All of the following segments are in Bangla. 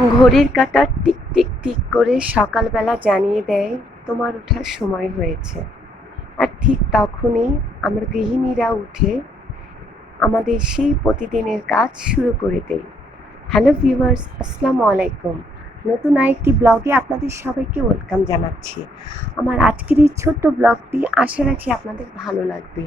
ঘড়ির কাঁটা টিক টিক টিক করে সকালবেলা জানিয়ে দেয়, তোমার ওঠার সময় হয়েছে। আর ঠিক তখনই আমরা গৃহিণীরা উঠে আমাদের সেই প্রতিদিনের কাজ শুরু করে দেই। হ্যালো ভিউয়ার্স, আসসালামু আলাইকুম। নতুন আরেকটি ব্লগে আপনাদের সবাইকে ওয়েলকাম জানাচ্ছি। আমার আজকের এই ছোট্ট ব্লগটি আশা রাখি আপনাদের ভালো লাগবে।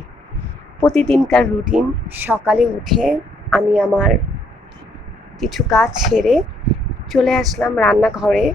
প্রতিদিনকার রুটিন, সকালে উঠে আমি আমার কিছু কাজ সেরে চলে আসলাম রান্নাঘরে।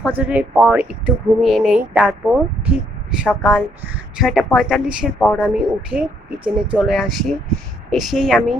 ফজরের পর একটু ঘুমিয়ে নেই, তারপর ঠিক সকাল ছয়টা পঁয়তাল্লিশের পর আমি উঠে কিচেনে চলে আসি। এসেই আমি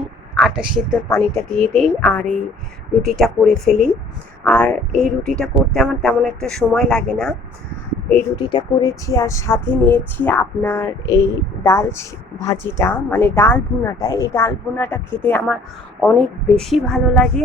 আটা সেদ্ধর পানিটা দিয়ে দিই আর এই রুটিটা করে ফেলি। আর এই রুটিটা করতে আমার তেমন একটা সময় লাগে না। এই রুটিটা করেছি আর সাথে নিয়েছি আপনার এই ডাল ভাজিটা মানে ডাল ভুনাটা। এই ডাল ভুনাটা খেতে আমার অনেক বেশি ভালো লাগে।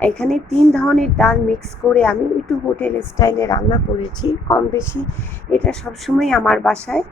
এখানে তিন ধরনের ডাল মিক্স করে আমি একটু হোটেল স্টাইলে রান্না করেছি। কম বেশি এটা সবসময় আমার বাসায়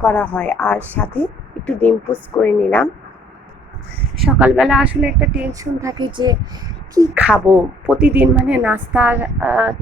করা হয়। আর সাথে একটু ডিম পোস্ট করে নিলাম। সকালবেলা আসলে একটা টেনশন থাকে যে কি খাব? প্রতিদিন মানে নাস্তার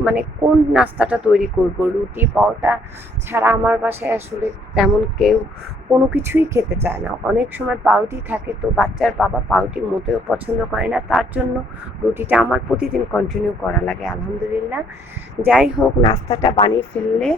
মানে কোন নাস্তাটা তৈরি করব? রুটি, পরোটা ছাড়া আমার বাসায় আসলে তেমন কেউ কোনো কিছুই খেতে চায় না। অনেক সময় পাউরুটি থাকে তো বাচ্চার বাবা পাউরুটি মোটেও পছন্দ করে না। তার জন্য রুটিটা আমার প্রতিদিন কন্টিনিউ করা লাগে, আলহামদুলিল্লাহ। যাই হোক, নাস্তাটা বানিয়ে ফেললে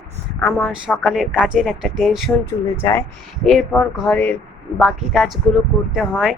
আমার সকালের কাজের একটা টেনশন চলে যায়। এরপর ঘরের বাকি কাজগুলো করতে হয়।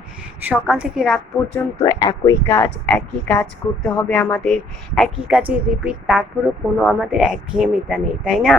সকাল থেকে রাত পর্যন্ত একই কাজ একই কাজ করতে হবে আমাদের। একই কাজে রিপিট তারপরেও কোনো আমাদের একঘেয়েমিতা নেই, তাই না?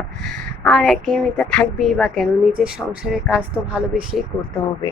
আর একঘেয়েমিতা থাকবেই বা কেন? নিজের সংসারের কাজ তো ভালোবেসেই করতে হবে।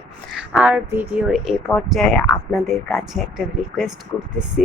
আর ভিডিওর এ পর্যায়ে আপনাদের কাছে একটা রিকোয়েস্ট করতেছি,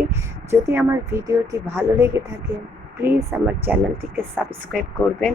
যদি আমার ভিডিওটি ভালো লেগে থাকে প্লিজ আমার চ্যানেলটিকে সাবস্ক্রাইব করবেন।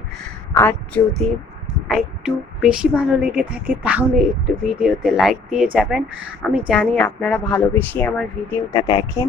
আর যদি একটু বেশি ভালো লেগে থাকে, তাহলে একটু ভিডিওতে লাইক দিয়ে যাবেন। আমি জানি আপনারা ভালোবেসে আমার ভিডিওটা দেখেন।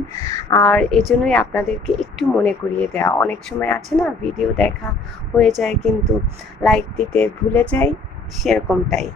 আর এজন্যই আপনাদেরকে একটু মনে করিয়ে দেওয়া। অনেক সময় আছে না, ভিডিও দেখা হয়ে যায় কিন্তু লাইক দিতে ভুলে যাই, সেরকমটাই।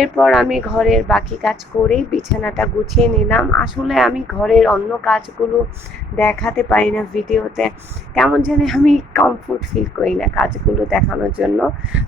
এরপর আমি ঘরের বাকি কাজ করেই বিছানাটা গুছিয়ে নিলাম। আসলে আমি ঘরের অন্য কাজগুলো দেখাতে পারি না ভিডিওতে। কেমন জানি আমি কমফোর্ট ফিল করি না কাজগুলো দেখানোর জন্য।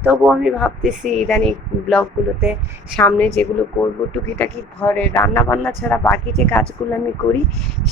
তবুও আমি ভাবতেছি ইদানিং ব্লগগুলোতে সামনে যেগুলো করব, টুকিটাকি ঘরের রান্না বান্না ছাড়া বাকি যে কাজগুলো আমি করি,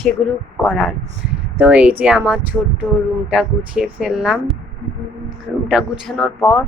সেগুলো করার। তো এই যে আমার ছোট্ট রুমটা গুছিয়ে ফেললাম। রুমটা গুছানোর পর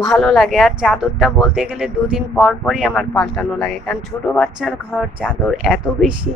ভালো লাগে। আর চাদরটা বলতে গেলে দুদিন পর পরই আমার পাল্টানো লাগে। কারণ ছোট বাচ্চার ঘর চাদর এত বেশি,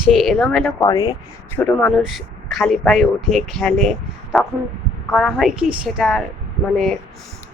সে এলোমেলো করে, ছোট মানুষ খালি পায়ে ওঠে খেলে, তখন করা হয় কি সেটার মানে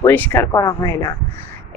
পরিষ্কার করা হয় না।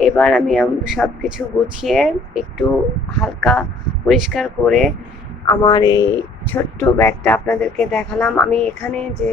এবার আমি সব কিছু গুছিয়ে একটু হালকা পরিষ্কার করে আমার এই ছোট্ট ব্যাগটা আপনাদেরকে দেখালাম। আমি এখানে যে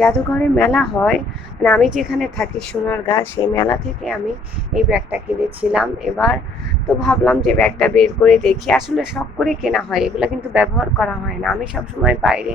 জাদুঘরে মেলা হয় মানে আমি যেখানে থাকি সোনারগাঁ, সেই মেলা থেকে আমি এই ব্যাগটা কিনেছিলাম। এবার তো ভাবলাম যে ব্যাগটা বের করে দেখি। আসলে শখ করে কেনা হয়, এগুলো কিন্তু ব্যবহার করা হয় না। আমি সবসময় বাইরে,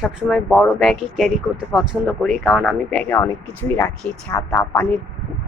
সবসময় বড় ব্যাগই ক্যারি করতে পছন্দ করি। কারণ আমি ব্যাগে অনেক কিছুই রাখি, ছাতা, পানির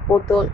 বোতল,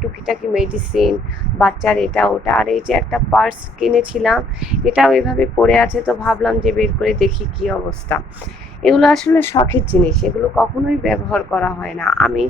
টুকিটাকি মেডিসিন বাচ্চার এটা ওটা। আর এই যে একটা পার্স কিনেছিলাম, এটাও এভাবে পড়ে আছে, তো ভাবলাম যে বের করে দেখি কি অবস্থা। এগুলো আসলে শখের জিনিস, এগুলো কখনোই ব্যবহার করা হয় না। আমি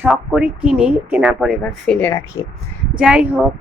শখ করে কিনি, কেনার পর এবার ফেলে রাখি। যাই হোক,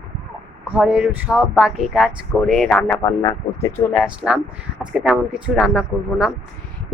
ঘরের সব বাকি কাজ করে রান্না বান্না করতে চলে আসলাম। আজকে তেমন কিছু রান্না করব না।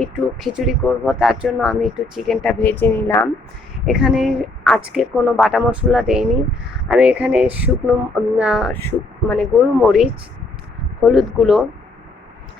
একটু খিচুড়ি করব, তার জন্য আমি একটু চিকেনটা ভেজে নিলাম। এখানে আজকে কোনো বাটা মশলা দেয়নি আমি এখানে শুকনো মানে গরু মরিচ হলুদ গুঁড়ো,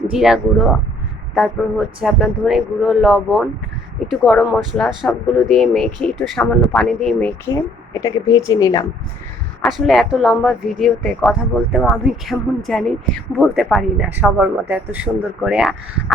জিরা গুঁড়ো, তারপর হচ্ছে আপনার ধনে গুঁড়ো, লবণ, একটু গরম মশলা সবগুলো দিয়ে মেখে, একটু সামান্য পানি দিয়ে মেখে এটাকে ভেজে নিলাম। আসলে এত লম্বা ভিডিওতে কথা বলতেও আমি কেমন জানি বলতে পারি না সবার মতো এত সুন্দর করে।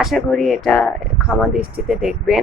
আশা করি এটা ক্ষমা দৃষ্টিতে দেখবেন।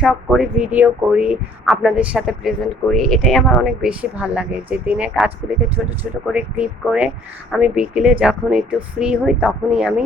সব করে ভিডিও করি, আপনাদের সাথে প্রেজেন্ট করি। এটাই আমার অনেক বেশি ভালো লাগে যে দিনে কাজগুলিকে ছোট ছোট করে ক্লিপ করে আমি বিকেলে যখন একটু ফ্রি হই তখনই আমি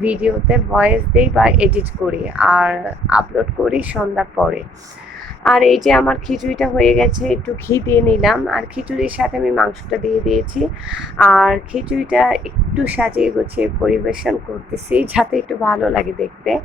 ভিডিওতে ভয়েস দিই বা এডিট করি আর আপলোড করি সন্ধ্যার পরে। আর এই যে আমার খিচুড়িটা হয়ে গেছে, একটু ঘি দিয়ে নিলাম। আর খিচুড়ির সাথে আমি মাংসটা দিয়ে দিয়েছি। আর খিচুড়িটা একটু সাজিয়ে গুছিয়ে পরিবেশন করতেছি, যাতে একটু ভালো লাগে দেখতে।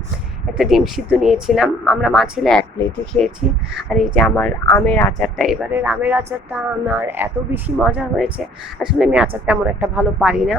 একটা ডিম সিদ্ধ নিয়েছিলাম। আমরা মা ছেলে এক প্লেটে খেয়েছি। আর এই যে আমার আমের আচারটা, এবারের আমের আচারটা আমার এত বেশি মজা হয়েছে। আসলে আমি আচার তেমন একটা ভালো পারি না।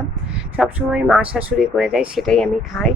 সবসময় মা শাশুড়ি করে দেয়, সেটাই আমি খাই।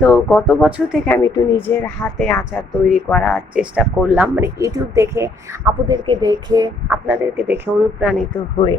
তো গত বছর থেকে আমি একটু নিজের হাতে আচার তৈরি করার চেষ্টা করলাম। মানে ইউটিউব দেখে, আপুদেরকে দেখে, আপনাদেরকে দেখে অনুপ্রাণিত হয়ে।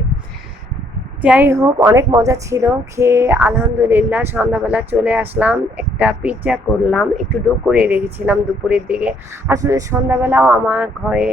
যাই হোক, অনেক মজা ছিল। খেয়ে আলহামদুলিল্লাহ সন্ধ্যাবেলা চলে আসলাম, একটা পিৎজা করলাম, একটু ডো করে রেখেছিলাম দুপুরের দিকে। আসলে সন্ধ্যাবেলাও আমার ঘরে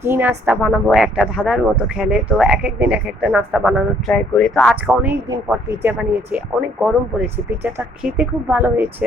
কি নাস্তা বানাবো, একটা ধাঁধার মতো খেলে। তো এক এক দিন এক একটা নাস্তা বানানোর ট্রাই করি। তো আজকে অনেক দিন পর পিৎজা বানিয়েছি, অনেক গরম পড়েছে। পিৎজাটা খেতে খুব ভালো হয়েছে,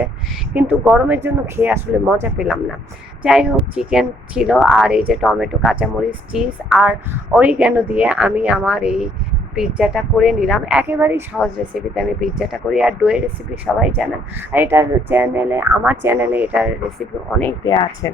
কিন্তু গরমের জন্য খেয়ে আসলে মজা পেলাম না। যাই হোক চিকেন ছিল আর এই যে টমেটো, কাঁচামরিচ চিজ আর অরিগ্যানো দিয়ে আমি আমার এই পিৎজাটা করে নিলাম। একেবারেই সহজ রেসিপিতে আমি পিৎজাটা করি আর ডোয়ের রেসিপি সবাই জানেন। আর এটার চ্যানেলে আমার চ্যানেলে এটার রেসিপি অনেক দেওয়া আছে।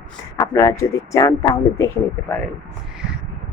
আপনারা যদি চান তাহলে দেখে নিতে পারেন।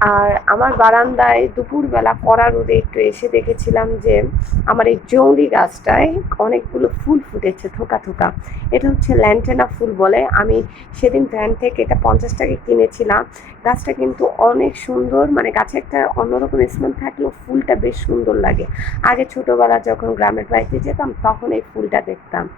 আর আমার বারান্দায় দুপুরবেলা কড়া রোদে একটু এসে দেখেছিলাম যে আমার এই জৌলি গাছটায় অনেকগুলো ফুল ফুটেছে, থোকা থোকা। এটা হচ্ছে ল্যান্টেনা ফুল বলে। আমি সেদিন ভ্যান থেকে এটা পঞ্চাশ টাকা কিনেছিলাম। গাছটা কিন্তু অনেক সুন্দর মানে গাছে একটা অন্যরকম স্মেল থাকলেও ফুলটা বেশ সুন্দর লাগে। আগে ছোটোবেলা যখন গ্রামের বাড়িতে যেতাম, তখন এই ফুলটা দেখতাম।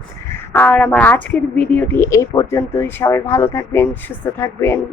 আর আমার আজকের ভিডিওটি এই পর্যন্তই। সবাই ভালো থাকবেন, সুস্থ থাকবেন,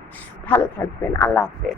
ভালো থাকবেন। আল্লাহ হাফেজ।